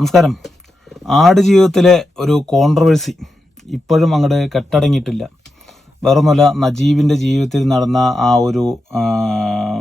നമസ്കാരം. ആട് ജീവിതത്തിലെ ഒരു കോൺട്രവേഴ്സി ഇപ്പോഴും അങ്ങോട്ട് കെട്ടടങ്ങിയിട്ടില്ല. വേറൊന്നുമല്ല നജീബിന്റെ ജീവിതത്തിൽ നടന്ന ആ ഒരു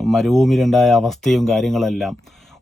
മരുഭൂമിയിലുണ്ടായ അവസ്ഥയും കാര്യങ്ങളെല്ലാം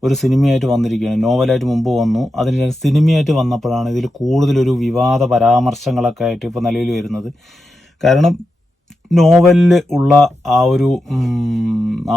ഒരു സിനിമയായിട്ട് വന്നിരിക്കുകയാണ്. നോവലായിട്ട് മുമ്പ് വന്നു. അതിന് സിനിമയായിട്ട് വന്നപ്പോഴാണ് ഇതിൽ കൂടുതലൊരു വിവാദ പരാമർശങ്ങളൊക്കെ ആയിട്ട് ഇപ്പോൾ നിലയിൽ വരുന്നത്. കാരണം നോവലിൽ ഉള്ള ആ ഒരു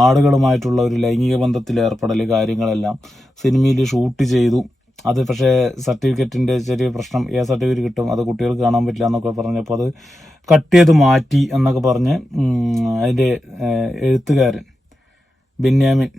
ആടുകളുമായിട്ടുള്ള ഒരു ലൈംഗിക ബന്ധത്തിൽ ഏർപ്പെടൽ കാര്യങ്ങളെല്ലാം സിനിമയിൽ ഷൂട്ട് ചെയ്തു. അത് പക്ഷേ സർട്ടിഫിക്കറ്റിന്റെ ചെറിയ പ്രശ്നം ഏ സർട്ടിഫിക്കറ്റ് കിട്ടും അത് കുട്ടികൾക്ക് കാണാൻ പറ്റില്ല എന്നൊക്കെ പറഞ്ഞപ്പോൾ അത് കട്ട് ചെയ്ത് മാറ്റി എന്നൊക്കെ പറഞ്ഞ് അതിന്റെ എഴുത്തുകാരൻ ബെന്യാമിൻ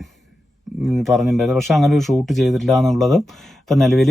പറഞ്ഞിട്ടുണ്ടായിരുന്നു. പക്ഷെ അങ്ങനെ ഒരു ഷൂട്ട് ചെയ്തിട്ടില്ല എന്നുള്ളത് ഇപ്പം നിലവിൽ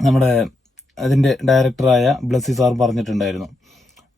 നമ്മുടെ അതിന്റെ ഡയറക്ടറായ ബ്ലസ്സി സാർ പറഞ്ഞിട്ടുണ്ടായിരുന്നു.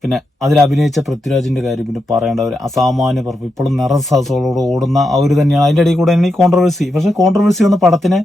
പിന്നെ അതിൽ അഭിനയിച്ച പൃഥ്വിരാജിന്റെ കാര്യം പിന്നെ പറയേണ്ട ഒരു അസാമാന്യ പറപ്പ് ഇപ്പോഴും നിറസാസോളോട് ഓടുന്ന ആ ഒരു തന്നെയാണ്. അതിന്റെ ഇടയിൽ കൂടെ ഈ കോൺട്രവേഴ്സി പക്ഷെ കോൺട്രവേഴ്സി ഒന്നും പടത്തിനെ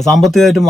സാമ്പത്തികമായിട്ടും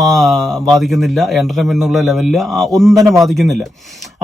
ബാധിക്കുന്നില്ല. എന്റർടൈൻമെന്റ് എന്നുള്ള ലെവലിൽ ഒന്നും തന്നെ ബാധിക്കുന്നില്ല.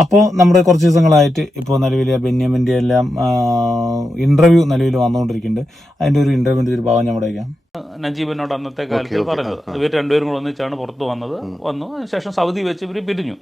അപ്പോൾ നമ്മുടെ കുറച്ച് ദിവസങ്ങളായിട്ട് ഇപ്പോൾ നിലവിൽ ബെന്യാമിന്റെ എല്ലാം ഇന്റർവ്യൂ നിലവിൽ വന്നുകൊണ്ടിരിക്കുന്നുണ്ട്. അതിന്റെ ഒരു ഇന്റർവ്യൂവിന്റെ ഒരു ഭാഗം ഞാൻ ഇവിടെ വയ്ക്കാം. നജീബിനോട് അന്നത്തെ കാലത്ത് പറഞ്ഞത്. ഇവർ രണ്ടുപേരും കൂടെ ഒന്നിച്ചാണ് പുറത്തു വന്നത്. വന്നു. അതിനുശേഷം സൗദി വെച്ച് ഇവർ പിരിഞ്ഞു.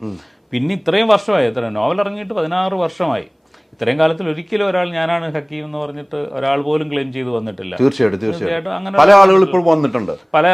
പിന്നെ ഇത്രയും വർഷമായി ഇത്ര നോവൽ ഇറങ്ങിയിട്ട് പതിനാറ് വർഷമായി. ഇത്രയും കാലത്തിൽ ഒരിക്കലും ഒരാൾ ഞാനാണ് ഹക്കീം എന്ന് പറഞ്ഞിട്ട് ഒരാൾ പോലും ക്ലെയിം ചെയ്ത് വന്നിട്ടില്ല. തീർച്ചയായിട്ടും തീർച്ചയായിട്ടും. അങ്ങനെ പല ആളുകൾ ഇപ്പോൾ വന്നിട്ടുണ്ട്. പല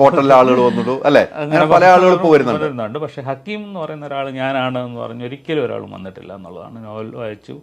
ഹോട്ടലിലെ ആളുകൾ വന്നിട്ടു അല്ലെ? അങ്ങനെ പല ആളുകൾ വരുന്നുണ്ട്. പക്ഷെ ഹക്കീം എന്ന് പറയുന്ന ഒരാൾ ഞാനാണ് എന്ന് പറഞ്ഞ് ഒരിക്കലും ഒരാളും വന്നിട്ടില്ല എന്നുള്ളതാണ്. നോവൽ വായിച്ചു.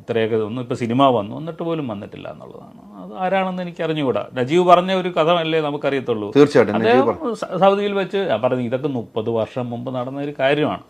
ഇത്രയൊക്കെ ഒന്നും ഇപ്പോൾ സിനിമ വന്നു എന്നിട്ട് പോലും വന്നിട്ടില്ല എന്നുള്ളതാണ്. അത് ആരാണെന്ന് എനിക്ക് അറിഞ്ഞുകൂടാ നജീവ് പറഞ്ഞ ഒരു കഥ അല്ലേ നമുക്കറിയത്തുള്ളൂ. തീർച്ചയായിട്ടും സൗദിയിൽ വെച്ച് ഞാൻ പറഞ്ഞു ഇതൊക്കെ മുപ്പത് വർഷം മുമ്പ് നടന്ന ഒരു കാര്യമാണ്.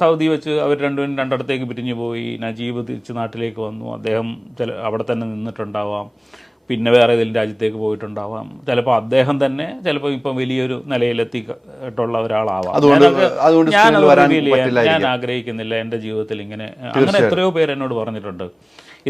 സൗദി വെച്ച് അവർ രണ്ടുപേരും രണ്ടിടത്തേക്ക് പിരിഞ്ഞു പോയി. നജീബ് തിരിച്ച് നാട്ടിലേക്ക് വന്നു. അദ്ദേഹം ചില അവിടെ തന്നെ നിന്നിട്ടുണ്ടാവാം. പിന്നെ വേറെ ഏതെങ്കിലും രാജ്യത്തേക്ക് പോയിട്ടുണ്ടാവാം. ചിലപ്പോൾ അദ്ദേഹം തന്നെ ചിലപ്പോൾ ഇപ്പം വലിയൊരു നിലയിലെത്തിയിട്ടുള്ള ഒരാളാവാം. അതുകൊണ്ട് അതുകൊണ്ട് ഞാനത് വരാൻ reveal ഞാൻ ആഗ്രഹിക്കുന്നില്ല എന്റെ ജീവിതത്തിൽ ഇങ്ങനെ. അങ്ങനെ എത്രയോ പേര് എന്നോട് പറഞ്ഞിട്ടുണ്ട്.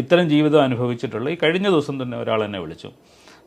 ഇത്തരം ജീവിതം അനുഭവിച്ചിട്ടുള്ള ഈ കഴിഞ്ഞ ദിവസം തന്നെ ഒരാൾ എന്നെ വിളിച്ചു.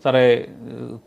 സാറേ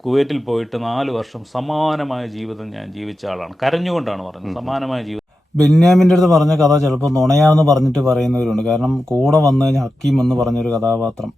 കുവൈറ്റിൽ പോയിട്ട് നാല് വർഷം സമാനമായ ജീവിതം ഞാൻ ജീവിച്ച ആളാണ്. കരഞ്ഞുകൊണ്ടാണ് പറഞ്ഞത്. സമാനമായ ജീവിതം ബെന്യാമിന്റെ അടുത്ത് പറഞ്ഞ കഥ ചിലപ്പോൾ നുണയാണെന്ന് പറഞ്ഞിട്ട് പറയുന്നവരുണ്ട്. കാരണം കൂടെ വന്നു കഴിഞ്ഞാൽ ഹക്കീം എന്ന് പറഞ്ഞൊരു കഥാപാത്രം.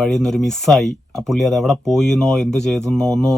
വഴിയിൽ നിന്ന് ഒരു മിസ്സായി. ആ പുള്ളി അത് എവിടെ പോയിന്നോ എന്ത് ചെയ്തെന്നോ ഒന്നും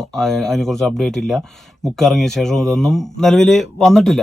അതിനെക്കുറിച്ച് അപ്ഡേറ്റ് ഇല്ല. മുക്കിറങ്ങിയ ശേഷം ഇതൊന്നും നിലവിൽ വന്നിട്ടില്ല.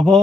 അപ്പോൾ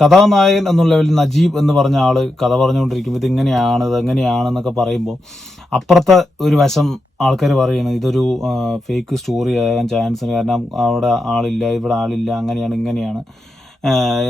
കഥാനായകൻ എന്നുള്ള ലെവലിൽ നജീബ് എന്ന് പറഞ്ഞ ആൾ കഥ പറഞ്ഞുകൊണ്ടിരിക്കുമ്പോൾ ഇത് ഇങ്ങനെയാണ് ഇത് എങ്ങനെയാണെന്നൊക്കെ പറയുമ്പോൾ അപ്പുറത്തെ ഒരു വശം ആൾക്കാർ പറയുന്നത് ഇതൊരു ഫേക്ക് സ്റ്റോറി ആകാൻ ചാൻസ് കാരണം അവിടെ ആളില്ല ഇവിടെ ആളില്ല അങ്ങനെയാണ് ഇങ്ങനെയാണ്.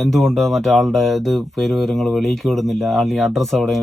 എന്തുകൊണ്ട് മറ്റാളുടെ ഇത് പേര് വിവരങ്ങൾ വെളിയിലേക്ക് വിടുന്നില്ല? അല്ലെങ്കിൽ അഡ്രസ്സ് അവിടെ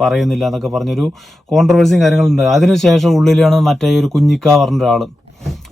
പറയുന്നില്ല എന്നൊക്കെ പറഞ്ഞൊരു കോൺട്രവേഴ്സിയും കാര്യങ്ങളുണ്ട്. അതിനുശേഷം ഉള്ളിലാണ് മറ്റേ ഒരു കുഞ്ഞിക്ക പറഞ്ഞ ഒരാൾ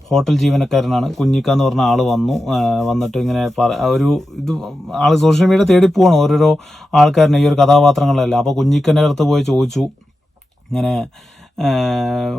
ഹോട്ടൽ ജീവനക്കാരനാണ്. കുഞ്ഞിക്ക എന്ന് പറഞ്ഞ ആൾ വന്നു. വന്നിട്ട് ഇങ്ങനെ ഒരു ഇത് ആൾ സോഷ്യൽ മീഡിയ തേടി പോകണം ഓരോരോ ആൾക്കാരനെ ഈ ഒരു കഥാപാത്രങ്ങളെല്ലാം. അപ്പോൾ കുഞ്ഞിക്കന്റെ അടുത്ത് പോയി ചോദിച്ചു. ഇങ്ങനെ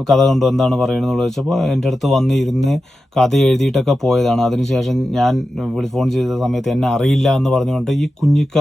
കഥ കണ്ടു എന്താണ് പറയുന്നത് വെച്ചപ്പോൾ എന്റെ അടുത്ത് വന്ന് ഇരുന്ന് കഥ എഴുതിയിട്ടൊക്കെ പോയതാണ്. അതിനുശേഷം ഞാൻ വിളി ഫോൺ ചെയ്ത സമയത്ത് എന്നെ അറിയില്ല എന്ന് പറഞ്ഞുകൊണ്ട് ഈ കുഞ്ഞിക്ക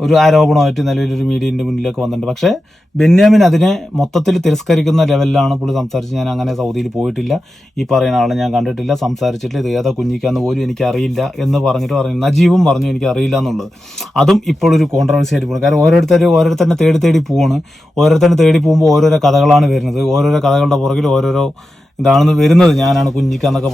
ഒരു ആരോപണമായിട്ട് നിലവിലൊരു മീഡിയന്റെ മുന്നിലേക്ക് വന്നിട്ടുണ്ട്. പക്ഷേ ബെന്യാമിൻ അതിനെ മൊത്തത്തിൽ തിരസ്കരിക്കുന്ന ലെവലിലാണ് പുള്ളി സംസാരിച്ച് ഞാൻ അങ്ങനെ സൗദിയിൽ പോയിട്ടില്ല. ഈ പറയുന്ന ആളെ ഞാൻ കണ്ടിട്ടില്ല സംസാരിച്ചിട്ടില്ല. ഇത് ഏതാ കുഞ്ഞിക്കാന്ന് പോലും എനിക്കറിയില്ല എന്ന് പറഞ്ഞിട്ട് പറഞ്ഞു. നജീബും പറഞ്ഞു എനിക്ക് അറിയില്ല എന്നുള്ളത്. അതും ഇപ്പോഴൊരു കോൺട്രവേഴ്സി ആയിട്ട് പോകുന്നു. കാരണം ഓരോരുത്തർ ഓരോരുത്തരെ തേടി തേടി പോവാണ്. ഓരോരുത്തരെ തേടി പോകുമ്പോൾ ഓരോരോ കഥകളാണ് വരുന്നത്. ഓരോരോ കഥകളുടെ പുറകിൽ ഓരോരോ ഇതാണെന്ന് വരുന്നത്. ഞാനാണ് കുഞ്ഞിക്ക എന്നൊക്കെ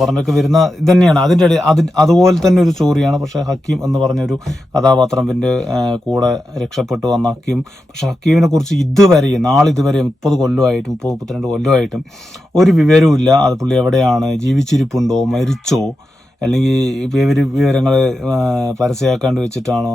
പറഞ്ഞൊക്കെ വരുന്ന ഇത് തന്നെയാണ് അതിന്റെ ഇടയിൽ അതിന് അതുപോലെ തന്നെ ഒരു സ്റ്റോറിയാണ്. പക്ഷേ ഹക്കീം എന്ന് പറഞ്ഞൊരു കഥാപാത്രം പിന്നെ കൂടെ രക്ഷപ്പെട്ടു വന്ന ഹക്കീം. പക്ഷെ ഹക്കീമിനെ കുറിച്ച് ഇതുവരെയും നാളിതുവരെ മുപ്പത് കൊല്ലമായിട്ടും മുപ്പത് മുപ്പത്തിരണ്ട് കൊല്ലമായിട്ടും ഒരു വിവരവുമില്ല അത് പുള്ളി എവിടെയാണ് ജീവിച്ചിരിപ്പുണ്ടോ മരിച്ചോ അല്ലെങ്കിൽ ഇവർ വിവരങ്ങൾ പരസ്യമാക്കാണ്ട് വെച്ചിട്ടാണോ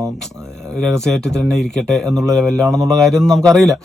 രഹസ്യമായിട്ട് തന്നെ ഇരിക്കട്ടെ എന്നുള്ള ലെവലിലാണെന്നുള്ള കാര്യമൊന്നും നമുക്കറിയില്ല.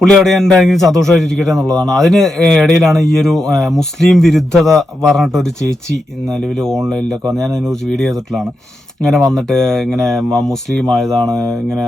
പുള്ളി അവിടെ എന്താണെങ്കിലും സന്തോഷമായിട്ടിരിക്കട്ടെ എന്നുള്ളതാണ്. അതിന് ഇടയിലാണ് ഈ ഒരു മുസ്ലിം വിരുദ്ധത പറഞ്ഞിട്ട് ഒരു ചേച്ചി നിലവിൽ ഓൺലൈനിലൊക്കെ വന്ന് ഞാൻ അതിനെക്കുറിച്ച് വീഡിയോ ചെയ്തിട്ടുള്ളതാണ്. ഇങ്ങനെ വന്നിട്ട് ഇങ്ങനെ മുസ്ലിം ആയതാണ് ഇങ്ങനെ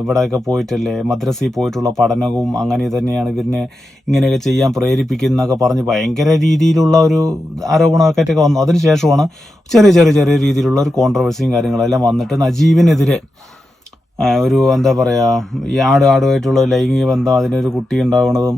ഇവിടെയൊക്കെ പോയിട്ടല്ലേ മദ്രസയിൽ പോയിട്ടുള്ള പഠനവും അങ്ങനെ തന്നെയാണ് ഇവരിനെ ഇങ്ങനെയൊക്കെ ചെയ്യാൻ പ്രേരിപ്പിക്കുന്നൊക്കെ പറഞ്ഞ് ഭയങ്കര രീതിയിലുള്ള ഒരു ആരോപണമൊക്കെ ആയിട്ടൊക്കെ വന്നു അതിനുശേഷമാണ് ചെറിയ ചെറിയ ചെറിയ രീതിയിലുള്ള ഒരു കോൺട്രവേഴ്സിയും കാര്യങ്ങളെല്ലാം വന്നിട്ട് നജീബിനെതിരെ ഒരു എന്താ പറയുക ഈ ആട് ആടുമായിട്ടുള്ള ലൈംഗിക ബന്ധം അതിനൊരു കുട്ടി ഉണ്ടാവുന്നതും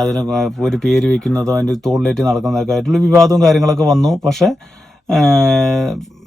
അതിന് ഒരു പേര് വെക്കുന്നതും അതിന്റെ തോളിലേറ്റ് നടക്കുന്നതൊക്കെ ആയിട്ടുള്ള വിവാദവും കാര്യങ്ങളൊക്കെ വന്നു. പക്ഷേ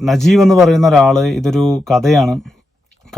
നജീബ് എന്ന് പറയുന്ന ഒരാൾ ഇതൊരു കഥയാണ്.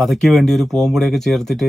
കഥയ്ക്ക് വേണ്ടി ഒരു പോമ്പുടിയൊക്കെ ചേർത്തിട്ട്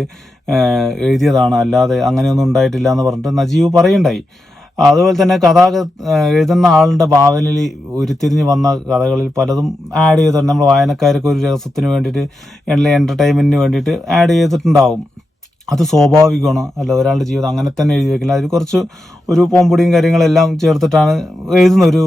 എഴുതിയതാണ്. അല്ലാതെ അങ്ങനെയൊന്നും ഉണ്ടായിട്ടില്ല എന്ന് പറഞ്ഞിട്ട് നജീബ് പറയുണ്ടായി. അതുപോലെ തന്നെ കഥ എഴുതുന്ന ആളുടെ ഭാവനയിൽ ഉരുത്തിരിഞ്ഞ് വന്ന കഥകളിൽ പലതും ആഡ് ചെയ്തിട്ടുണ്ട്. നമ്മൾ വായനക്കാർക്ക് ഒരു രസത്തിന് വേണ്ടിയിട്ട് എന്റർടൈൻമെന്റിന് വേണ്ടിയിട്ട് ആഡ് ചെയ്തിട്ടുണ്ടാവും. അത് സ്വാഭാവികമാണ്. അല്ല ഒരാളുടെ ജീവിതം അങ്ങനെ തന്നെ എഴുതി വെക്കില്ല. അതിൽ കുറച്ച് ഒരു പോമ്പൊടിയും കാര്യങ്ങളെല്ലാം ചേർത്തിട്ടാണ് എഴുതുന്ന ഒരു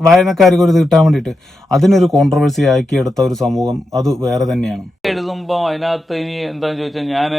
വായനക്കാർക്ക് ഒരു കിട്ടാൻ വേണ്ടിയിട്ട് അതിനൊരു കോൺട്രവേഴ്സി ആക്കി എടുത്ത ഒരു സമൂഹം അത് വേറെ തന്നെയാണ്. എഴുതുമ്പോൾ അതിനകത്ത് ഇനി എന്താണെന്ന് ചോദിച്ചാൽ ഞാൻ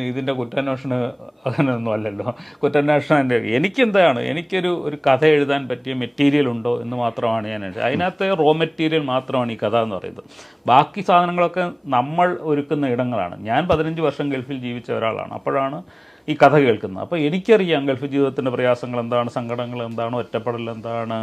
ഇതിന്റെ കുറ്റാന്വേഷണം അങ്ങനെയൊന്നും അല്ലല്ലോ. കുറ്റാന്വേഷണം എന്റെ എനിക്കെന്താണ്? എനിക്കൊരു ഒരു കഥ എഴുതാൻ പറ്റിയ മെറ്റീരിയൽ ഉണ്ടോ എന്ന് മാത്രമാണ് ഞാൻ അതിനകത്ത് റോ മെറ്റീരിയൽ മാത്രമാണ് ഈ കഥ എന്ന് പറയുന്നത്. ബാക്കി സാധനങ്ങളൊക്കെ നമ്മൾ ഒരുക്കുന്ന ഇടങ്ങളാണ്. ഞാൻ പതിനഞ്ച് വർഷം ഗൾഫിൽ ജീവിച്ച ഒരാളാണ്. അപ്പോഴാണ് ഈ കഥ കേൾക്കുന്നത്. അപ്പോൾ എനിക്കറിയാം ഗൾഫ് ജീവിതത്തിന്റെ പ്രയാസങ്ങൾ എന്താണ് സങ്കടങ്ങൾ എന്താണ് ഒറ്റപ്പെടൽ എന്താണ്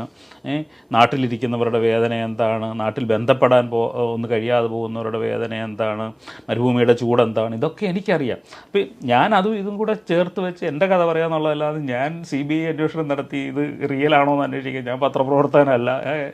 നാട്ടിലിരിക്കുന്നവരുടെ വേദന എന്താണ് നാട്ടിൽ ബന്ധപ്പെടാൻ പോ ഒന്ന് കഴിയാതെ പോകുന്നവരുടെ വേദന എന്താണ് മരുഭൂമിയുടെ ചൂട് എന്താണ് ഇതൊക്കെ എനിക്കറിയാം. അപ്പോൾ ഞാൻ അതും ഇതും കൂടെ ചേർത്ത് വെച്ച് എന്റെ കഥ പറയാമെന്നുള്ളതല്ലാതെ ഞാൻ സി ബി ഐ അന്വേഷണം നടത്തി ഇത് റിയൽ ആണോ എന്ന് അന്വേഷിക്കാൻ ഞാൻ പത്രപ്രവർത്തകനല്ല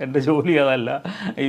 എന്റെ ജോലി അതല്ല.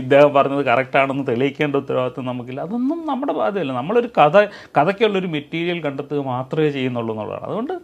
ഇദ്ദേഹം പറഞ്ഞത് കറക്റ്റാണെന്ന് തെളിയിക്കേണ്ട ഉത്തരവാദിത്വം നമുക്കില്ല. അതൊന്നും നമ്മുടെ ബാധ്യമല്ല നമ്മളൊരു കഥ കഥയ്ക്കുള്ളൊരു മെറ്റീരിയൽ കണ്ടെത്തുക മാത്രമേ ചെയ്യുന്നുള്ളൂ. എന്നുള്ളതാണ്. അതുകൊണ്ട്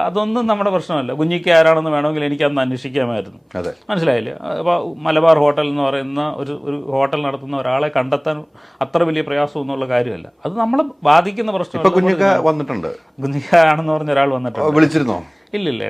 അതൊന്നും നമ്മുടെ പ്രശ്നമല്ല. കുഞ്ഞിക്ക് ആരാണെന്ന് വേണമെങ്കിൽ എനിക്ക് അന്ന് അന്വേഷിക്കാമായിരുന്നു. അതെ. മനസ്സിലായില്ലേ? അപ്പോൾ മലബാർ ഹോട്ടൽ എന്ന് പറയുന്ന ഒരു ഒരു ഹോട്ടൽ നടത്തുന്ന ഒരാളെ കണ്ടെത്താൻ അത്ര വലിയ പ്രയാസമൊന്നുള്ള കാര്യമല്ല. അത് നമ്മൾ ബാധിക്കുന്ന പ്രശ്നം കുഞ്ഞിക്ക കുഞ്ഞൊക്കെ വന്നിട്ടുണ്ട്. കുഞ്ഞിക്ക ആണെന്ന് പറഞ്ഞ ഒരാൾ വന്നിട്ടുണ്ട്. വിളിച്ചിരുന്നോ? ഇല്ലില്ല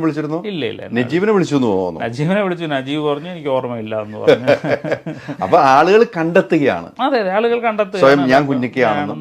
വിളിച്ചിരുന്നു? ഇല്ല ഇല്ല നജീബിനെ വിളിച്ചു തോന്നുന്നു. നജീബിനെ വിളിച്ചു. നജീബ് പറഞ്ഞു എനിക്ക് ഓർമ്മയില്ല എന്ന് പറഞ്ഞു. അപ്പൊ ആളുകൾ കണ്ടെത്തുകയാണ്. അതെ അതെ ആളുകൾ കണ്ടെത്തുക സ്വയം ഞാൻ കുഞ്ഞിക്കയാണെന്നും.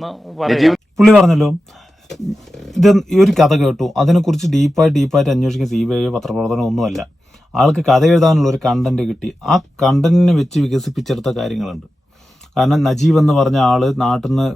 നജീബ് പുള്ളി പറഞ്ഞല്ലോ ഇത് ഈ ഒരു കഥ കേട്ടു. അതിനെക്കുറിച്ച് ഡീപ്പായിട്ട് ഡീപ്പായിട്ട് അന്വേഷിക്കുന്ന സി ബി ഐ പത്രപ്രവർത്തനം ഒന്നുമല്ല. ആൾക്ക് കഥ എഴുതാനുള്ള ഒരു കണ്ടന്റ് കിട്ടി. ആ കണ്ടന്റിനെ വെച്ച് വികസിപ്പിച്ചെടുത്ത കാര്യങ്ങളുണ്ട്. കാരണം നജീബ് എന്ന് പറഞ്ഞ ആൾ നാട്ടിൽ നിന്ന്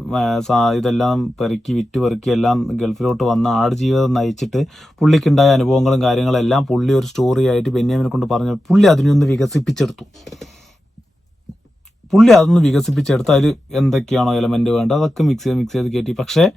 ഇതെല്ലാം പെറുക്കി വിറ്റ് പെറുക്കി എല്ലാം ഗൾഫിലോട്ട് വന്ന ആടുജീവിതം നയിച്ചിട്ട് പുള്ളിക്കുണ്ടായ അനുഭവങ്ങളും കാര്യങ്ങളും എല്ലാം പുള്ളി ഒരു സ്റ്റോറി ആയിട്ട് ബെന്യാമിനെ കൊണ്ട് പറഞ്ഞു പുള്ളി അതിനൊന്ന് വികസിപ്പിച്ചെടുത്തു. പുള്ളി അതൊന്ന് വികസിപ്പിച്ചെടുത്ത് അതിൽ എന്തൊക്കെയാണോ എലമെന്റ് വേണ്ടത് അതൊക്കെ മിക്സ് ചെയ്ത് മിക്സ് ചെയ്ത് കയറ്റി പക്ഷെ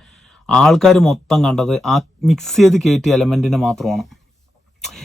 ആൾക്കാർ മൊത്തം കണ്ടത് ആ മിക്സ് ചെയ്ത് കയറ്റിയ എലമെന്റിനെ മാത്രമാണ്.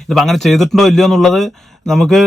ഇതിപ്പോൾ അങ്ങനെ ചെയ്തിട്ടുണ്ടോ ഇല്ലയോ എന്നുള്ളത് നമുക്ക്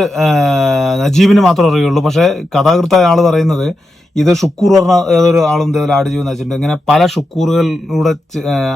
നജീബിന് മാത്രമേ അറിയുള്ളൂ. പക്ഷേ കഥാകൃത്ത ആൾ പറയുന്നത് ഇത് ഷുക്കൂർ പറഞ്ഞ ഏതൊരു ആളും ഇതേപോലെ ആട് ജീവൻ വെച്ചിട്ടുണ്ട് ഇങ്ങനെ പല ഷുക്കൂറുകളിലൂടെ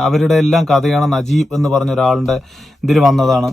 അവരുടെ എല്ലാം കഥയാണ് നജീബ് എന്ന് പറഞ്ഞ ഒരാളുടെ ഇതിൽ വന്നതാണ്.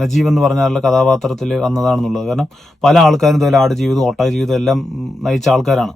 നജീബ് എന്ന് പറഞ്ഞ ആളുടെ കഥാപാത്രത്തിൽ വന്നതാണെന്നുള്ളത്. കാരണം പല ആൾക്കാരും ഇതുപോലെ ആട് ജീവിതം ഓട്ടാ ജീവിതം എല്ലാം നയിച്ച ആൾക്കാരാണ്.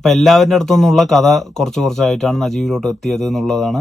അപ്പൊ എല്ലാവരുടെ അടുത്തുനിന്നുള്ള കഥ കുറച്ച് കുറച്ചായിട്ടാണ് നജീബിലോട്ട് എത്തിയത് എന്നുള്ളതാണ്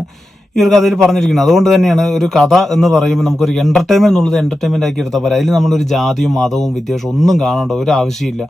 ഈ ഒരു കഥയിൽ പറഞ്ഞിരിക്കുന്നത്. അതുകൊണ്ട് തന്നെയാണ് ഒരു കഥ എന്ന് പറയുമ്പോൾ നമുക്കൊരു എന്റർടൈൻമെന്റ് എന്നുള്ളത് എന്റർടൈൻമെന്റ് ആക്കി എടുത്താൽ പോരാ. അതിൽ നമ്മളൊരു ജാതിയും മതവും വിദ്വേഷവും ഒന്നും കാണേണ്ട ഒരു ആവശ്യമില്ല.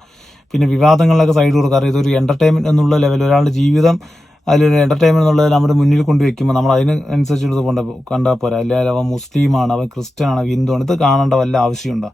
പിന്നെ വിവാദങ്ങളിലൊക്കെ സൈഡ് കൊടുക്കാറ് ഇതൊരു എന്റർടൈൻമെന്റ് എന്നുള്ള ലെവൽ ഒരാളുടെ ജീവിതം അതിലൊരു എന്റർടൈൻമെന്റ് എന്നുള്ളത് നമ്മുടെ മുന്നിൽ കൊണ്ട് വെക്കുമ്പോൾ നമ്മൾ അതിന് അനുസരിച്ചുള്ളത് കൊണ്ട് കണ്ടാൽ പോരാ. അല്ലെങ്കിൽ അവൻ മുസ്ലിമാണ് അവൻ ക്രിസ്ത്യൻ ആണ് ഹിന്ദു ആണ്. ഇത് കാണേണ്ട വല്ല ആവശ്യമുണ്ടോ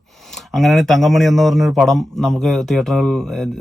അങ്ങനെയാണെങ്കിൽ തങ്കമണി എന്ന് പറഞ്ഞൊരു പടം നമുക്ക് തിയേറ്ററുകൾ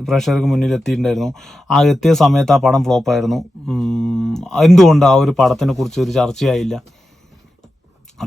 പ്രേക്ഷകർക്ക് മുന്നിൽ എത്തിയിട്ടുണ്ടായിരുന്നു. ആ എത്തിയ സമയത്ത് ആ പടം ഫ്ലോപ്പായിരുന്നു എന്തുകൊണ്ട് ആ ഒരു പടത്തിനെ കുറിച്ച് ഒരു ചർച്ചയായില്ല?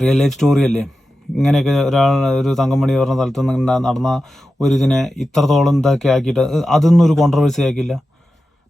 റിയൽ ലൈഫ് സ്റ്റോറി അല്ലേ? ഇങ്ങനെയൊക്കെ ഒരാൾ ഒരു തങ്കമണി പറഞ്ഞ സ്ഥലത്ത് നിന്ന് നടന്ന ഒരു ഇതിനെ ഇത്രത്തോളം ഇതാക്കി ആക്കിയിട്ട് അത് അതൊന്നും ഒരു കോൺട്രവേഴ്സി ആക്കിയില്ല?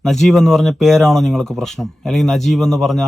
നജീബ് എന്ന് പറഞ്ഞ പേരാണോ നിങ്ങൾക്ക് പ്രശ്നം? അല്ലെങ്കിൽ നജീബ് എന്ന് പറഞ്ഞ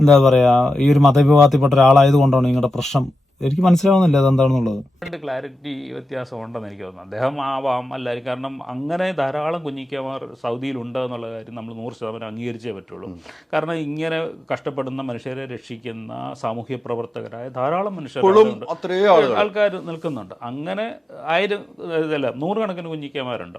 എന്താ പറയുക ഈ ഒരു മതവിഭാഗത്തിൽപ്പെട്ട ഒരാളായത് കൊണ്ടാണോ നിങ്ങളുടെ പ്രശ്നം എനിക്ക് മനസ്സിലാവുന്നില്ല അതെന്താണെന്നുള്ളത്. രണ്ട് ക്ലാരിറ്റി വ്യത്യാസം ഉണ്ടെന്ന് എനിക്ക് തോന്നുന്നു. അദ്ദേഹം ആവാം അല്ലായിരിക്കും കാരണം അങ്ങനെ ധാരാളം കുഞ്ഞിക്കമാർ സൗദിയിലുണ്ട് എന്നുള്ള കാര്യം നമ്മൾ നൂറ് ശതമാനം അംഗീകരിച്ചേ പറ്റുള്ളൂ. കാരണം ഇങ്ങനെ കഷ്ടപ്പെടുന്ന മനുഷ്യരെ രക്ഷിക്കുന്ന സാമൂഹ്യ പ്രവർത്തകരായ ധാരാളം മനുഷ്യർ ഉണ്ട്. ആളുകൾ ആൾക്കാർ നിൽക്കുന്നുണ്ട്. അങ്ങനെ ആയിരം ഇതല്ല നൂറുകണക്കിന് കുഞ്ഞിക്കമാരുണ്ട്.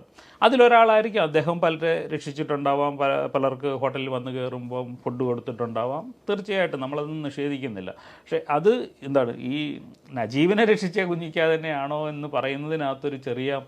അതിലൊരാളായിരിക്കും അദ്ദേഹം പലരെ രക്ഷിച്ചിട്ടുണ്ടാവാം പല പലർക്ക് ഹോട്ടലിൽ വന്ന് കയറുമ്പം ഫുഡ് കൊടുത്തിട്ടുണ്ടാവാം. തീർച്ചയായിട്ടും നമ്മളതൊന്നും നിഷേധിക്കുന്നില്ല. പക്ഷെ അത് എന്താണ് ഈ നജീബിനെ രക്ഷിച്ച കുഞ്ഞിക്ക തന്നെയാണോ എന്ന് പറയുന്നതിനകത്തൊരു ചെറിയ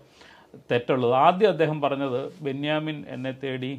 തെറ്റുള്ളത്. ആദ്യം അദ്ദേഹം പറഞ്ഞത് ബെന്യാമിൻ എന്നെ തേടി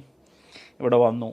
ഇവിടെ വന്നു.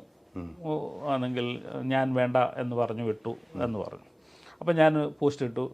ആണെങ്കിൽ ഞാൻ വേണ്ട എന്ന് പറഞ്ഞു വിട്ടു എന്ന് പറഞ്ഞു. അപ്പം ഞാൻ പോസ്റ്റ് ഇട്ടു.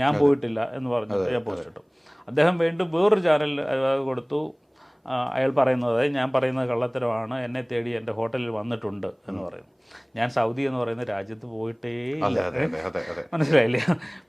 ഞാൻ പോയിട്ടില്ല എന്ന് പറഞ്ഞു. ഞാൻ പോസ്റ്റ് ഇട്ടു. അദ്ദേഹം വീണ്ടും വേറൊരു ചാനലിൽ കൊടുത്തു. അയാൾ പറയുന്നത് ഞാൻ പറയുന്നത് കള്ളത്തരമാണ്. എന്നെ തേടി എന്റെ ഹോട്ടലിൽ വന്നിട്ടുണ്ട് എന്ന് പറയുന്നു. ഞാൻ സൗദി എന്ന് പറയുന്ന രാജ്യത്ത് പോയിട്ടേ മനസ്സിലായില്ലേ?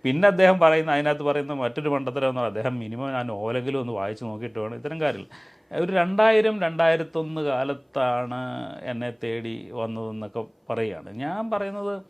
പിന്നെ അദ്ദേഹം പറയുന്ന അതിനകത്ത് പറയുന്ന മറ്റൊരു മണ്ടത്തരം എന്ന് അദ്ദേഹം മിനിമം ഞാൻ ഓലെങ്കിലും ഒന്ന് വായിച്ച് നോക്കിയിട്ട് വേണം. ഇത്തരം കാര്യമില്ല. ഒരു രണ്ടായിരം രണ്ടായിരത്തൊന്ന് കാലത്താണ് എന്നെ തേടി വന്നതെന്നൊക്കെ പറയുകയാണ്. ഞാൻ പറയുന്നത്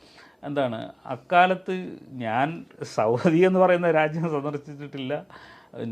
എന്താണ്? അക്കാലത്ത് ഞാൻ സൗദി എന്ന് പറയുന്ന രാജ്യം സന്ദർശിച്ചിട്ടില്ല.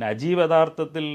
നജീബ് യഥാർത്ഥത്തിൽ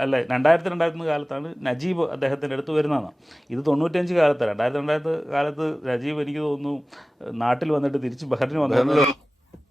അല്ല രണ്ടായിരത്തി രണ്ടായിരത്തി കാലത്താണ് നജീബ് അദ്ദേഹത്തിന്റെ അടുത്ത് വരുന്നതാണ് ഇത് തൊണ്ണൂറ്റഞ്ച് കാലത്ത് രണ്ടായിരത്തി രണ്ടായിരത്തി കാലത്ത് നജീബ് എനിക്ക് തോന്നുന്നു നാട്ടിൽ വന്നിട്ട് തിരിച്ച് ബഹറിന് വന്നത്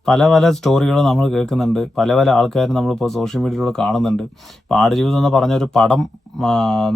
പല പല സ്റ്റോറികൾ നമ്മൾ കേൾക്കുന്നുണ്ട്. പല പല ആൾക്കാരും നമ്മളിപ്പോൾ സോഷ്യൽ മീഡിയയിലൂടെ കാണുന്നുണ്ട്. ഇപ്പോൾ ആടുജീവിതം എന്ന് പറഞ്ഞ ഒരു പടം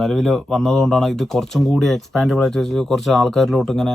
നിലവിൽ വന്നതുകൊണ്ടാണ് ഇത് കുറച്ചും കൂടി എക്സ്പാൻഡബിൾ ആയിട്ട് കുറച്ച് ആൾക്കാരിലോട്ട് ഇങ്ങനെ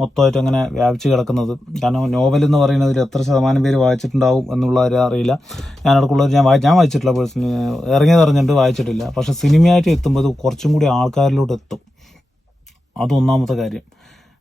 മൊത്തമായിട്ട് അങ്ങനെ വ്യാപിച്ച് കിടക്കുന്നത്. കാരണം നോവൽ എന്ന് പറയുന്നതിൽ എത്ര ശതമാനം പേര് വായിച്ചിട്ടുണ്ടാവും എന്നുള്ള ഒരു അറിയില്ല. ഞാൻ അടുക്കുള്ളത് ഞാൻ വായി ഞാൻ വായിച്ചിട്ടില്ല പേഴ്സണലി ഇറങ്ങിയത് അറിഞ്ഞിട്ട് വായിച്ചിട്ടില്ല. പക്ഷേ സിനിമയായിട്ട് എത്തുമ്പോൾ കുറച്ചും കൂടി ആൾക്കാരിലോട്ട് എത്തും. അത് ഒന്നാമത്തെ കാര്യം.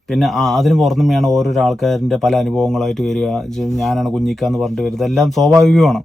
പിന്നെ ആ അതിന് പുറത്തുമെയാണ് ഓരോരോ ആൾക്കാരിന്റെ പല അനുഭവങ്ങളായിട്ട് വരിക. ഞാനാണ് കുഞ്ഞിക്ക എന്ന് പറഞ്ഞിട്ട് വരിക. ഇതെല്ലാം സ്വാഭാവികമാണ്.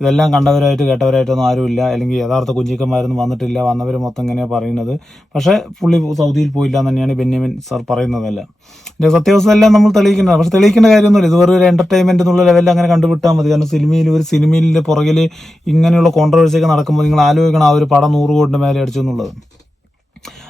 ഇതെല്ലാം കണ്ടവരായിട്ട് കേട്ടവരായിട്ടൊന്നും ആരുമില്ല. അല്ലെങ്കിൽ യഥാർത്ഥ കുഞ്ഞിക്കന്മാരൊന്നും വന്നിട്ടില്ല. വന്നവർ മൊത്തം ഇങ്ങനെയാണ് പറയുന്നത്. പക്ഷേ പുള്ളി സൗദിയിൽ പോയില്ല എന്ന് തന്നെയാണ് ബെന്യാമിൻ സാർ പറയുന്നതല്ല. എന്റെ സത്യാവസ്ഥ എല്ലാം നമ്മൾ തെളിയിക്കേണ്ടത് പക്ഷെ തെളിയിക്കേണ്ട കാര്യമൊന്നുമില്ല. ഇത് ഒരു എന്റർടൈൻമെന്റ് എന്നുള്ള ലെവലിൽ അങ്ങനെ കണ്ടുവിട്ടാൽ മതി. കാരണം സിനിമയിൽ ഒരു സിനിമയിലെ പുറകിൽ ഇങ്ങനെയുള്ള കോൺട്രവേഴ്സിയൊക്കെ നടക്കുമ്പോൾ നിങ്ങൾ ആലോചിക്കണം ആ ഒരു പടം നൂറ് കോടിന്റെ മേലെ അടിച്ചു എന്നുള്ളത്.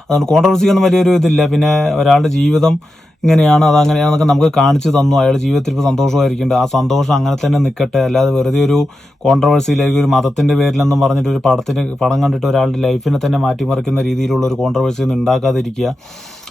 അതുകൊണ്ട് കോൺട്രവേഴ്സിക്കൊന്നും വലിയൊരു ഇതില്ല. പിന്നെ ഒരാളുടെ ജീവിതം ഇങ്ങനെയാണ് അത് അങ്ങനെയാണെന്നൊക്കെ നമുക്ക് കാണിച്ചു തന്നു. അയാൾ ജീവിതത്തിൽ ഇപ്പോൾ സന്തോഷമായിരിക്കുന്നുണ്ട്. ആ സന്തോഷം അങ്ങനെ തന്നെ നിൽക്കട്ടെ അല്ലാതെ വെറുതെ ഒരു കോൺട്രവേഴ്സിയിലേക്ക് ഒരു മതത്തിന്റെ പേരിലെന്നും പറഞ്ഞിട്ട് ഒരു പടത്തിന് പടം കണ്ടിട്ട് ഒരാളുടെ ലൈഫിനെ തന്നെ മാറ്റിമറിക്കുന്ന രീതിയിലുള്ള ഒരു കോൺട്രവേഴ്സി ഒന്നും ഉണ്ടാക്കാതിരിക്കുക.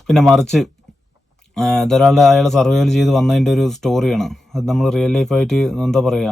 പിന്നെ മറിച്ച് ഇതൊരാളുടെ അയാൾ സർവൈവൽ ചെയ്ത് വന്നതിന്റെ ഒരു സ്റ്റോറിയാണ് അത് നമ്മൾ റിയൽ ലൈഫായിട്ട് എന്താ പറയുക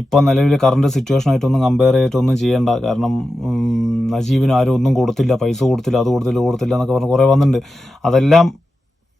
ഇപ്പം നിലവിൽ കറണ്ട് സിറ്റുവേഷൻ ആയിട്ടൊന്നും കമ്പയർ ചെയ്തിട്ടൊന്നും ചെയ്യണ്ട. കാരണം നജീബിന് ആരും ഒന്നും കൊടുത്തില്ല പൈസ കൊടുത്തില്ല അത് കൊടുത്തില്ല കൊടുത്തില്ല എന്നൊക്കെ പറഞ്ഞ് കുറേ വന്നിട്ടുണ്ട്. അതെല്ലാം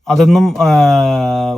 അതൊന്നും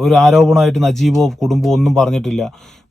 ഒരു ആരോപണമായിട്ട് നജീബോ കുടുംബമോ ഒന്നും പറഞ്ഞിട്ടില്ല.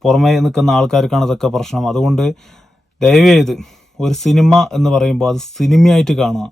പുറമേ നിൽക്കുന്ന ആൾക്കാർക്കാണ് ഇതൊക്കെ പ്രശ്നം. അതുകൊണ്ട് ദയവ് ചെയ്ത് ഒരു സിനിമ എന്ന് പറയുമ്പോൾ അത് സിനിമയായിട്ട് കാണുക.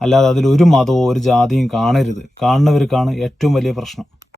അല്ലാതെ അതിൽ ഒരു ഒരു ജാതിയും കാണരുത്. കാണുന്നവർക്കാണ് ഏറ്റവും വലിയ പ്രശ്നം.